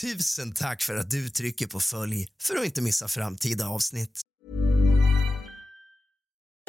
Tusen tack för att du trycker på följ för att inte missa framtida avsnitt.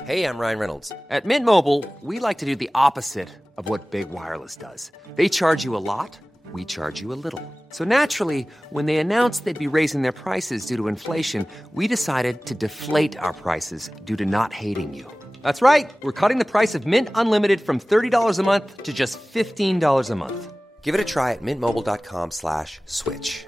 Hej, jag Ryan Reynolds. På Mint Mobile, we like to do the opposite of what Big Wireless does. They charge you a lot, we charge you a little. So naturally, when they announced they'd be raising their prices due to inflation, we decided to deflate our prices due to not hating you. That's right. We're cutting the price of Mint Unlimited from $30 a month to just $15 a month. Give it a try at mintmobile.com slash switch.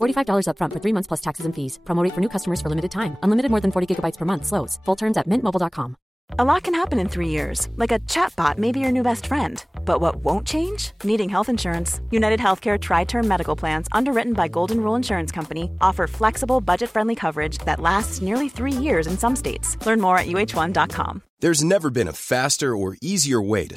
$45 upfront for three months plus taxes and fees. Promo rate for new customers for limited time. Unlimited more than 40 gigabytes per month. Slows. Full terms at mintmobile.com. A lot can happen in three years, like a chatbot may be your new best friend. But what won't change? Needing health insurance. United Healthcare Tri Term Medical Plans, underwritten by Golden Rule Insurance Company, offer flexible, budget friendly coverage that lasts nearly three years in some states. Learn more at uh1.com. There's never been a faster or easier way to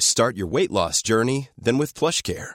start your weight loss journey than with PlushCare.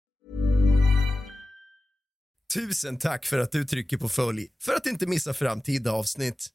Tusen tack för att du trycker på följ för att inte missa framtida avsnitt.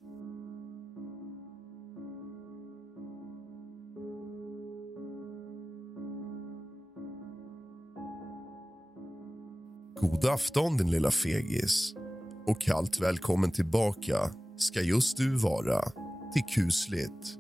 God afton din lilla fegis. Och kallt välkommen tillbaka ska just du vara till kusligt,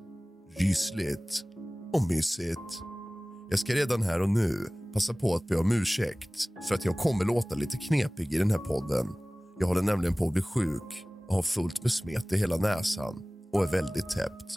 rysligt och mysigt. Jag ska redan här och nu passa på att be om ursäkt för att jag kommer låta lite knepig i den här podden. Jag håller nämligen på att bli sjuk och har fullt med smet i hela näsan och är väldigt täppt.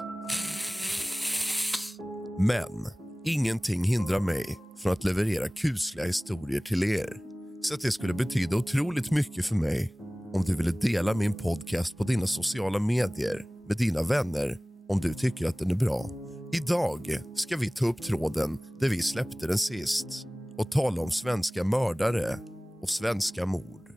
Men ingenting hindrar mig från att leverera kusliga historier till er. Så att det skulle betyda otroligt mycket för mig om du ville dela min podcast på dina sociala medier med dina vänner om du tycker att den är bra. Idag ska vi ta upp tråden där vi släppte den sist och tala om svenska mördare och svenska mord.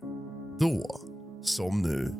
Då, som nu,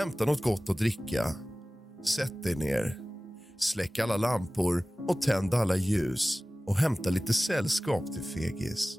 hämta något gott att dricka, sätt dig ner släck alla lampor och tänd alla ljus och hämta lite sällskap till fegis.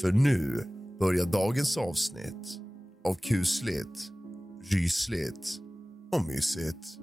För nu börjar dagens avsnitt av kusligt, rysligt och mysigt.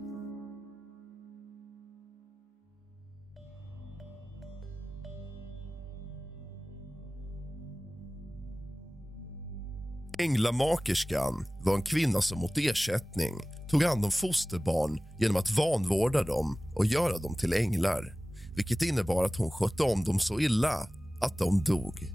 Änglamakerskan var en kvinna som mot ersättning tog hand om fosterbarn genom att vanvårda dem och göra dem till änglar vilket innebar att hon skötte om dem så illa att de dog.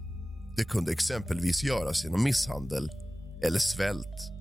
Det kunde exempelvis göras genom misshandel eller svält.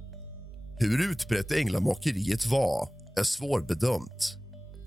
Hur utbrett änglamakeriet var är svårbedömt.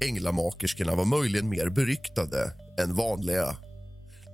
Änglamakerskorna var möjligen mer beryktade än vanliga.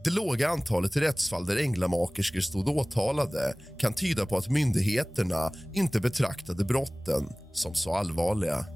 Det låga antalet rättsfall där änglamakerskor stod åtalade kan tyda på att myndigheterna inte betraktade brotten som så allvarliga.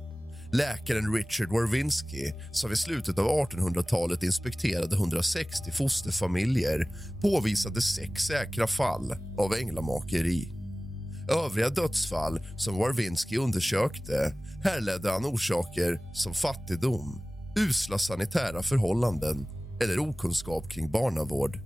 Läkaren Richard Warwinski, som vid slutet av 1800-talet inspekterade 160 fosterfamiljer påvisade sex säkra fall av änglamakeri. Övriga dödsfall som Warwinski undersökte härledde han orsaker som fattigdom, usla sanitära förhållanden eller okunskap kring barnavård.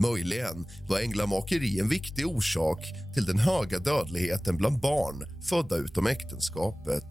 Möjligen var änglamakeri en viktig orsak till den höga dödligheten bland barn födda utom äktenskapet.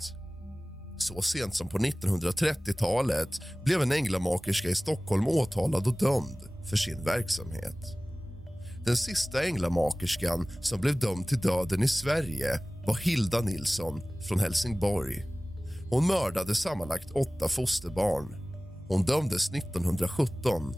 Så sent som på 1930-talet blev en änglamakerska i Stockholm åtalad och dömd för sin verksamhet. Den sista änglamakerskan som blev dömd till döden i Sverige var Hilda Nilsson från Helsingborg. Hon mördade sammanlagt åtta fosterbarn. Hon dömdes 1917.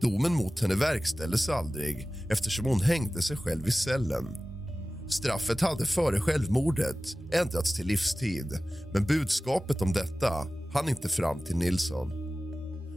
Domen mot henne verkställdes aldrig eftersom hon hängde sig själv i cellen. Straffet hade före självmordet ändrats till livstid men budskapet om detta hann inte fram till Nilsson.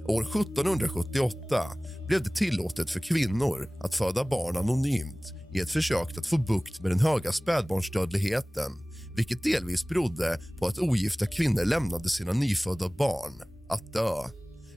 År 1778 blev det tillåtet för kvinnor att föda barn anonymt i ett försök att få bukt med den höga spädbarnsdödligheten vilket delvis berodde på att ogifta kvinnor lämnade sina nyfödda barn att dö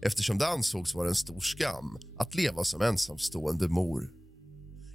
eftersom det ansågs vara en stor skam att leva som ensamstående mor.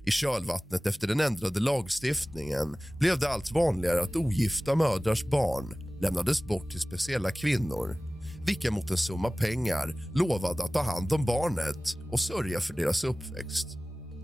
I kölvattnet efter den ändrade lagstiftningen blev det allt vanligare att ogifta mödrars barn lämnades bort till speciella kvinnor vilka mot en summa pengar lovade att ta hand om barnet och sörja för deras uppväxt.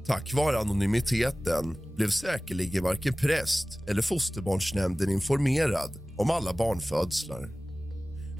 Tack vare anonymiteten blev säkerligen varken präst eller fosterbarnsnämnden informerad om alla barnfödslar.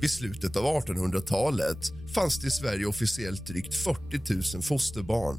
Vid slutet av 1800-talet fanns det i Sverige officiellt drygt 40 000 fosterbarn.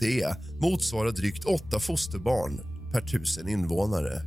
Det motsvarar drygt åtta fosterbarn per tusen invånare.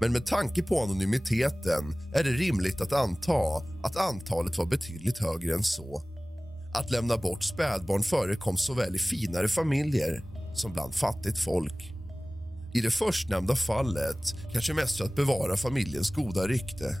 Men med tanke på anonymiteten är det rimligt att anta att antalet var betydligt högre än så. Att lämna bort spädbarn förekom såväl i finare familjer som bland fattigt folk. I det förstnämnda fallet kanske mest för att bevara familjens goda rykte.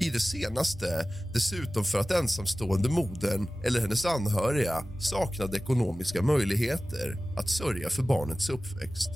I det senaste dessutom för att ensamstående modern eller hennes anhöriga saknade ekonomiska möjligheter att sörja för barnets uppväxt.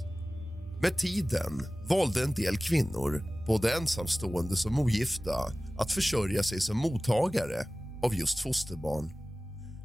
Med tiden valde en del kvinnor, både ensamstående som ogifta att försörja sig som mottagare av just fosterbarn.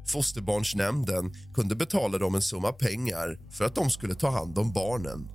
Fosterbarnsnämnden kunde betala dem en summa pengar för att de skulle ta hand om barnen.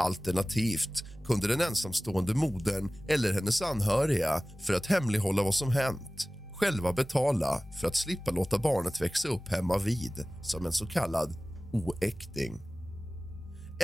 Alternativt kunde den ensamstående modern eller hennes anhöriga för att hemlighålla vad som hänt själva betala för att slippa låta barnet växa upp hemma vid som en så kallad oäkting.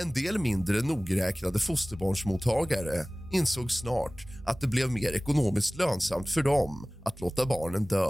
En del mindre nogräknade fosterbarnsmottagare insåg snart att det blev mer ekonomiskt lönsamt för dem att låta barnen dö.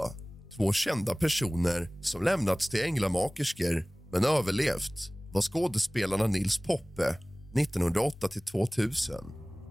Två kända personer som lämnats till änglamakerskor men överlevt var skådespelarna Nils Poppe 1908 till 2000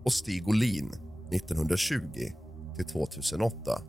och Stig Olin 1920 till 2008.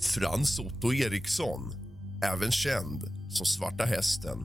Frans Otto Eriksson, även känd som Svarta hästen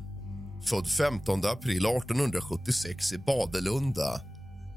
född 15 april 1876 i Badelunda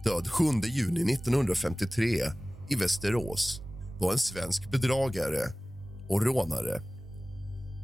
död 7 juni 1953 i Västerås var en svensk bedragare och rånare.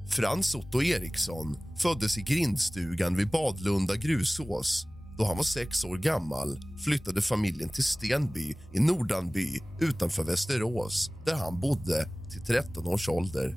Frans Otto Eriksson föddes i grindstugan vid Badlunda grusås. Då han var sex år gammal flyttade familjen till Stenby i Nordanby utanför Västerås där han bodde till 13 års ålder.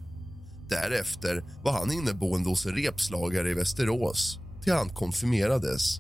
Därefter var han inneboende hos en repslagare i Västerås till han konfirmerades.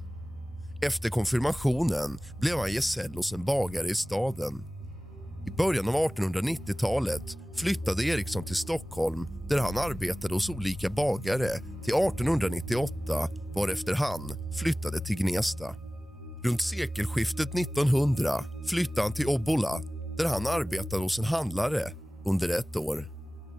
Efter konfirmationen blev han gesäll hos en bagare i staden. I början av 1890-talet flyttade Eriksson till Stockholm där han arbetade hos olika bagare till 1898 varefter han flyttade till Gnesta. Runt sekelskiftet 1900 flyttade han till Obbola där han arbetade hos en handlare under ett år.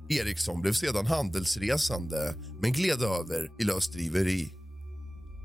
Eriksson blev sedan handelsresande men gled över i lösdriveri.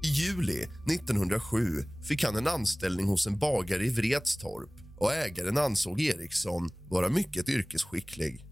I juli 1907 fick han en anställning hos en bagare i Vretstorp och ägaren ansåg Eriksson vara mycket yrkesskicklig.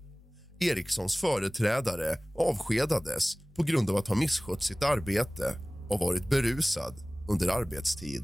Erikssons företrädare avskedades på grund av att ha misskött sitt arbete och varit berusad under arbetstid.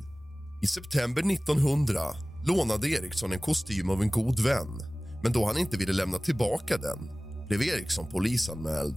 I september 1900 lånade Eriksson en kostym av en god vän men då han inte ville lämna tillbaka den blev Eriksson polisanmäld.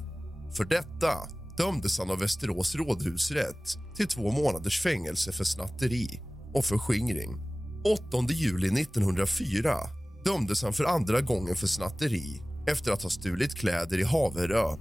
För detta dömdes han av Västerås rådhusrätt till två månaders fängelse för snatteri och förskingring. 8 juli 1904 dömdes han för andra gången för snatteri efter att ha stulit kläder i Haverö.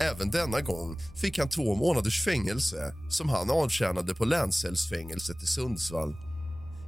Även denna gång fick han två månaders fängelse som han avtjänade på länscellsfängelset i Sundsvall.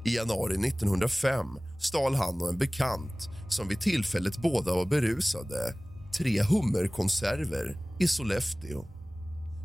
I januari 1905 stal han och en bekant som vid tillfället båda var berusade tre hummerkonserver i Sollefteå.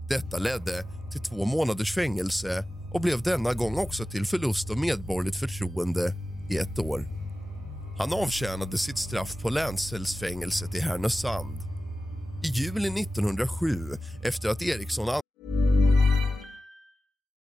Detta ledde till två månaders fängelse och blev denna gång också till förlust av medborgerligt förtroende i ett år. Han avtjänade sitt straff på länscellsfängelset i Härnösand. I juli 1907, efter att Eriksson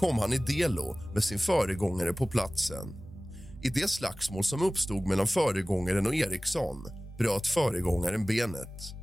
kom han i delo med sin föregångare på platsen. I det slagsmål som uppstod mellan föregångaren och Eriksson bröt föregångaren benet.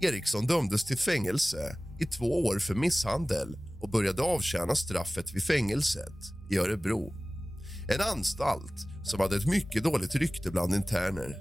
Eriksson dömdes till fängelse i två år för misshandel och började avtjäna straffet vid fängelset i Örebro. En anstalt som hade ett mycket dåligt rykte bland interner.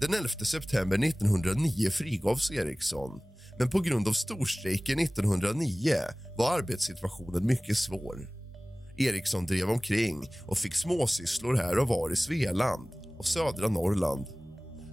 Den 11 september 1909 frigavs Eriksson men på grund av storstrejken 1909 var arbetssituationen mycket svår. Eriksson drev omkring och fick småsysslor här och var i Svealand och södra Norrland.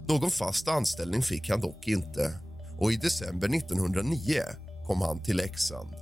Någon fast anställning fick han dock inte och i december 1909 kom han till Leksand.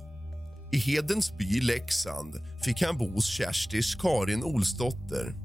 I Hedens by Leksand fick han bo hos Kerstis Karin Olsdotter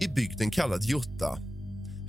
i bygden kallad Jutta.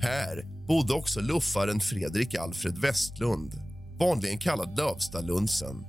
Här bodde också luffaren Fredrik Alfred Westlund vanligen kallad Lövstalunsen.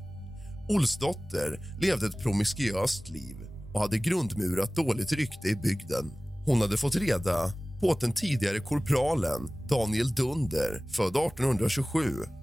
Olsdotter levde ett promiskuöst liv och hade grundmurat dåligt rykte i bygden. Hon hade fått reda på att den tidigare korpralen Daniel Dunder, född 1827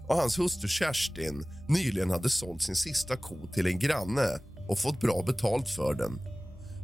och hans hustru Kerstin nyligen hade sålt sin sista ko till en granne och fått bra betalt för den.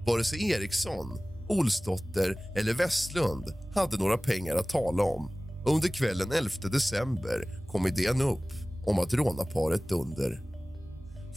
Vare sig Eriksson, Olsdotter eller Westlund hade några pengar att tala om. Under kvällen 11 december kom idén upp om att råna paret Dunder.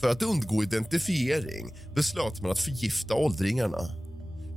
För att undgå identifiering beslöt man att förgifta åldringarna.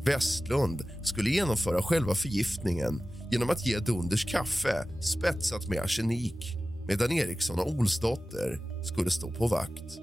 Westlund skulle genomföra själva förgiftningen genom att ge Dunders kaffe spetsat med arsenik medan Eriksson och Olsdotter skulle stå på vakt.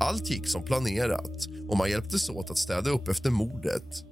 Allt gick som planerat och man hjälptes åt att städa upp efter mordet.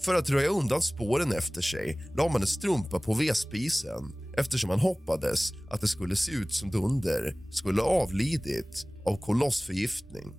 För att röja undan spåren efter sig la man en strumpa på vedspisen eftersom han hoppades att det skulle se ut som Dunder skulle avlidit av kolossförgiftning.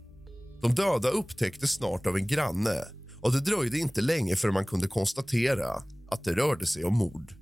De döda upptäcktes snart av en granne och det dröjde inte länge förrän man kunde konstatera att det rörde sig om mord.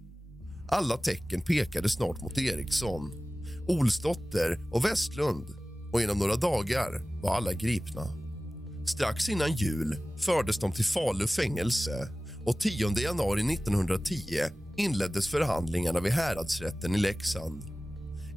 Alla tecken pekade snart mot Eriksson, Olsdotter och Westlund och inom några dagar var alla gripna. Strax innan jul fördes de till Falu fängelse och 10 januari 1910 inleddes förhandlingarna vid häradsrätten i Leksand.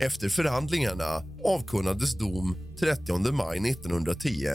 Efter förhandlingarna avkunnades dom 30 maj 1910.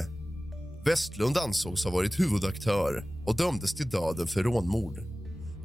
Westlund ansågs ha varit huvudaktör och dömdes till döden för rånmord.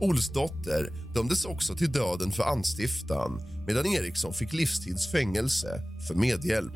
Olsdotter dömdes också till döden för anstiftan medan Eriksson fick livstids fängelse för medhjälp.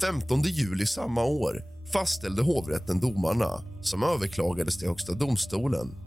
15 juli samma år fastställde hovrätten domarna som överklagades till Högsta domstolen.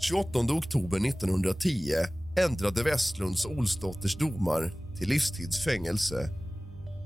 28 oktober 1910 ändrade Westlunds och Olsdotters domar till livstids fängelse.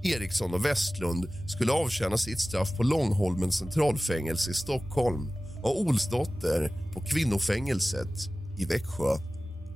Eriksson och Westlund skulle avtjäna sitt straff på Långholmens centralfängelse i Stockholm och Olsdotter på kvinnofängelset i Växjö.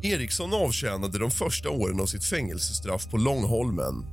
Eriksson avtjänade de första åren av sitt fängelsestraff på Långholmen.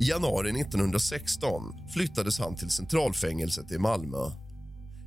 I januari 1916 flyttades han till centralfängelset i Malmö.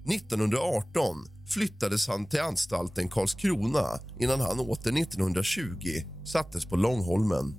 1918 flyttades han till anstalten Karlskrona innan han åter 1920 sattes på Långholmen.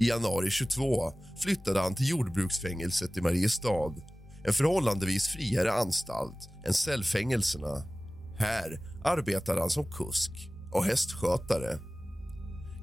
I januari 22 flyttade han till jordbruksfängelset i Mariestad en förhållandevis friare anstalt än cellfängelserna. Här arbetade han som kusk och hästskötare.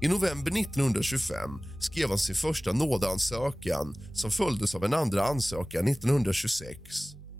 I november 1925 skrev han sin första nådeansökan som följdes av en andra ansökan 1926,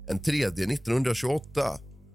en tredje 1928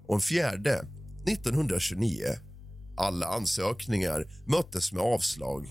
och en fjärde 1929. Alla ansökningar möttes med avslag.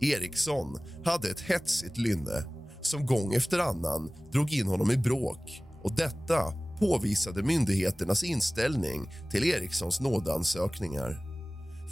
Eriksson hade ett hetsigt lynne som gång efter annan drog in honom i bråk och detta påvisade myndigheternas inställning till Erikssons nådeansökningar.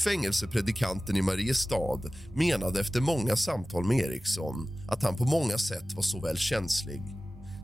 Fängelsepredikanten i Mariestad menade efter många samtal med Eriksson att han på många sätt var såväl känslig,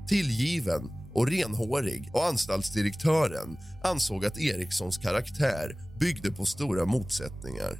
tillgiven och renhårig och anstaltsdirektören ansåg att Erikssons karaktär byggde på stora motsättningar.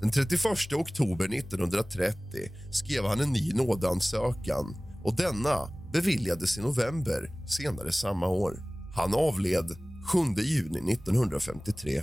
Den 31 oktober 1930 skrev han en ny nådeansökan och denna beviljades i november senare samma år. Han avled 7 juni 1953.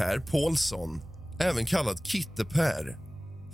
Per Paulsson, även kallad Kitte-Per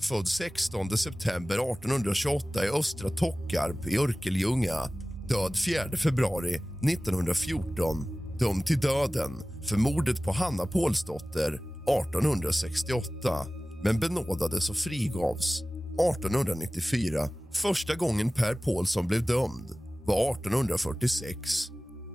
född 16 september 1828 i Östra Tockarp i Örkelljunga död 4 februari 1914 dömd till döden för mordet på Hanna Paulsdotter 1868 men benådades och frigavs 1894. Första gången Per Paulsson blev dömd var 1846.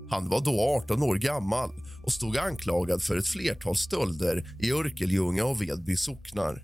Han var då 18 år gammal och stod anklagad för ett flertal stölder i Örkelljunga och Vedby socknar.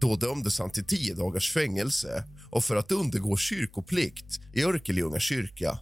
Då dömdes han till tio dagars fängelse och för att undergå kyrkoplikt i Örkelljunga kyrka.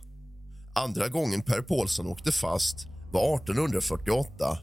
Andra gången Per Paulsson åkte fast var 1848.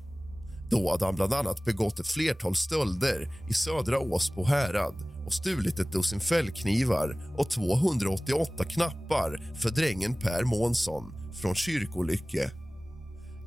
Då hade han bland annat begått ett flertal stölder i södra Åsbo härad och stulit ett dussin fällknivar och 288 knappar för drängen Per Månsson från Kyrkolycke.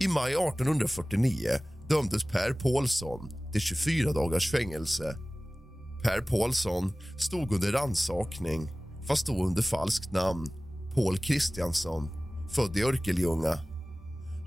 I maj 1849 dömdes Per Paulsson till 24 dagars fängelse. Per Paulsson stod under rannsakning, fast då under falskt namn. Paul Kristiansson, född i Örkelljunga.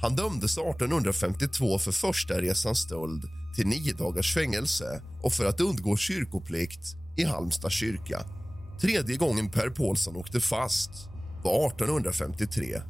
Han dömdes 1852 för första resans stöld till nio dagars fängelse och för att undgå kyrkoplikt i Halmstad kyrka. Tredje gången Per Paulsson åkte fast var 1853.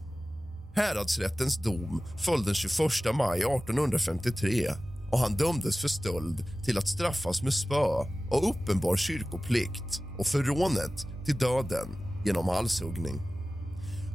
Häradsrättens dom föll den 21 maj 1853 och han dömdes för stöld till att straffas med spö och uppenbar kyrkoplikt och för rånet till döden genom halshuggning.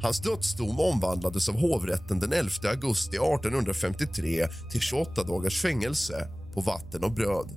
Hans dödsdom omvandlades av hovrätten den 11 augusti 1853 till 28 dagars fängelse på vatten och bröd,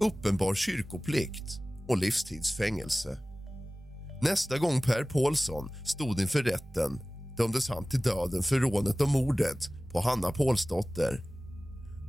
uppenbar kyrkoplikt och livstidsfängelse. Nästa gång Per Paulsson stod inför rätten dömdes han till döden för rånet och mordet på Hanna Pålsdotter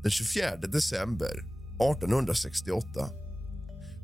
den 24 december 1868.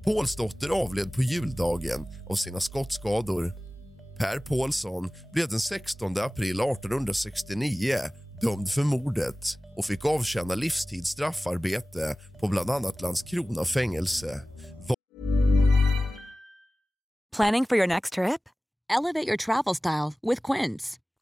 Pålsdotter avled på juldagen av sina skottskador. Per Pålsson blev den 16 april 1869 dömd för mordet och fick avtjäna livstidsstraffarbete på bland annat Landskrona fängelse. Planning for your next trip? Elevate your travel style with Quince.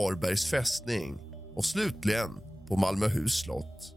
Varbergs fästning och slutligen på Malmöhus slott.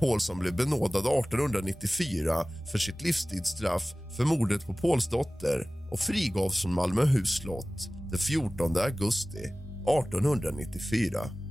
Paulsson blev benådad 1894 för sitt livstidsstraff för mordet på Paulsdotter och frigavs från Malmöhus slott den 14 augusti 1894.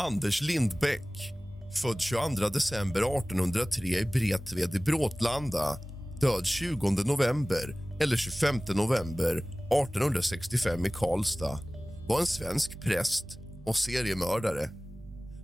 Anders Lindbäck, född 22 december 1803 i Bretved i Bråtlanda död 20 november eller 25 november 1865 i Karlstad var en svensk präst och seriemördare.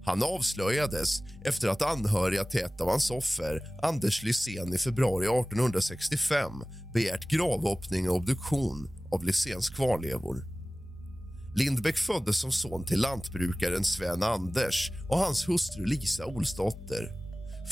Han avslöjades efter att anhöriga till ett av hans offer, Anders Lysén i februari 1865 begärt gravhoppning och obduktion av Lyséns kvarlevor. Lindbäck föddes som son till lantbrukaren Sven Anders och hans hustru Lisa Olsdotter.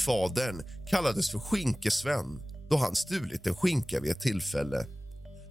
Fadern kallades för Skinkesven då han stulit en skinka vid ett tillfälle.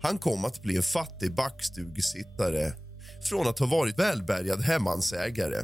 Han kom att bli en fattig backstugesittare från att ha varit välbärgad hemmansägare.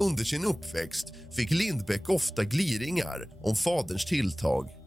Under sin uppväxt fick Lindbäck ofta gliringar om faderns tilltag.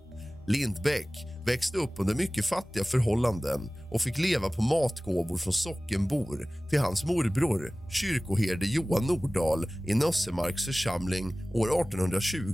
Lindbäck växte upp under mycket fattiga förhållanden och fick leva på matgåvor från sockenbor till hans morbror, kyrkoherde Johan Nordahl i Nössemarks församling år 1820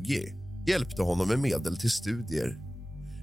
hjälpte honom med medel till studier.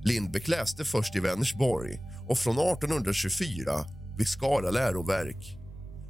Lindbäck läste först i Vänersborg och från 1824 vid Skara läroverk.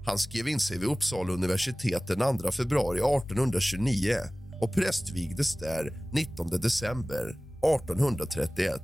Han skrev in sig vid Uppsala universitet den 2 februari 1829 och prästvigdes där 19 december 1831.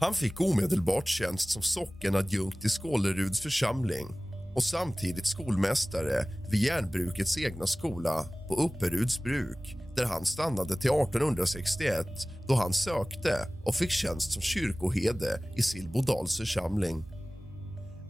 Han fick omedelbart tjänst som sockenadjunkt i Skåleruds församling och samtidigt skolmästare vid järnbrukets egna skola på Upperuds bruk där han stannade till 1861 då han sökte och fick tjänst som kyrkoherde i Silbodals församling.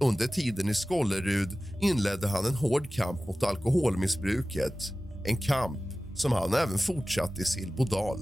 Under tiden i Skållerud inledde han en hård kamp mot alkoholmissbruket. En kamp som han även fortsatte i Silbodal.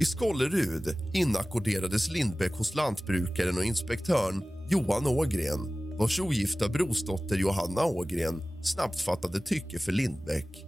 I Skållerud inackorderades Lindbäck hos lantbrukaren och inspektören Johan Ågren vars ogifta brorsdotter Johanna Ågren snabbt fattade tycke för Lindbäck.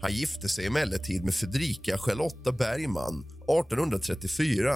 Han gifte sig emellertid med Fredrika Charlotta Bergman 1834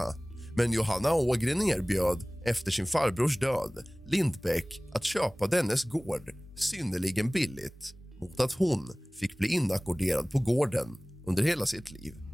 men Johanna Ågren erbjöd efter sin farbrors död Lindbäck att köpa dennes gård synnerligen billigt mot att hon fick bli inackorderad på gården under hela sitt liv.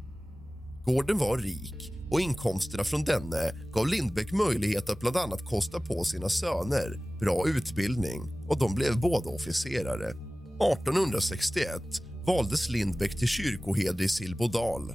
Gården var rik och inkomsterna från denne gav Lindbäck möjlighet att bland annat kosta på sina söner bra utbildning och de blev båda officerare. 1861 valdes Lindbäck till kyrkoherde i Silbodal.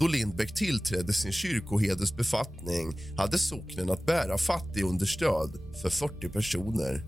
Då Lindbäck tillträdde sin kyrkoherdesbefattning hade socknen att bära fattigunderstöd för 40 personer.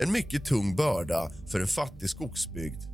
En mycket tung börda för en fattig skogsbygd.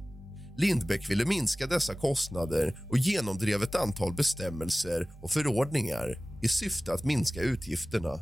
Lindbäck ville minska dessa kostnader och genomdrev ett antal bestämmelser och förordningar i syfte att minska utgifterna.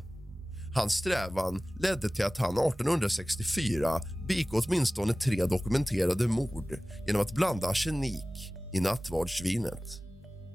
Hans strävan ledde till att han 1864 begick åtminstone tre dokumenterade mord genom att blanda arsenik i nattvardsvinet.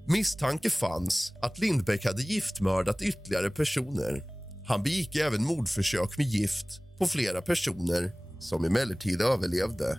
Misstanke fanns att Lindbäck hade giftmördat ytterligare personer. Han begick även mordförsök med gift på flera personer som emellertid överlevde.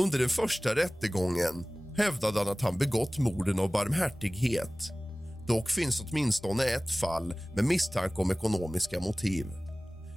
Under den första rättegången hävdade han att han begått morden av barmhärtighet. Dock finns åtminstone ett fall med misstanke om ekonomiska motiv.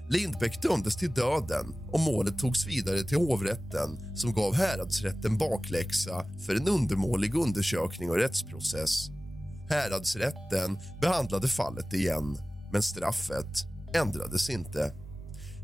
Lindbäck dömdes till döden och målet togs vidare till hovrätten som gav häradsrätten bakläxa för en undermålig undersökning och rättsprocess. Häradsrätten behandlade fallet igen, men straffet ändrades inte.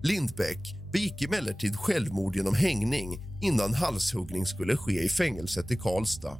Lindbäck begick emellertid självmord genom hängning innan halshuggning skulle ske i fängelset i Karlstad.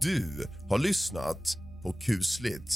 Du har lyssnat på kusligt,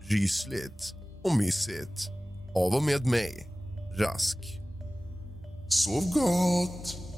rysligt och mysigt av och med mig, Rask. Sov gott!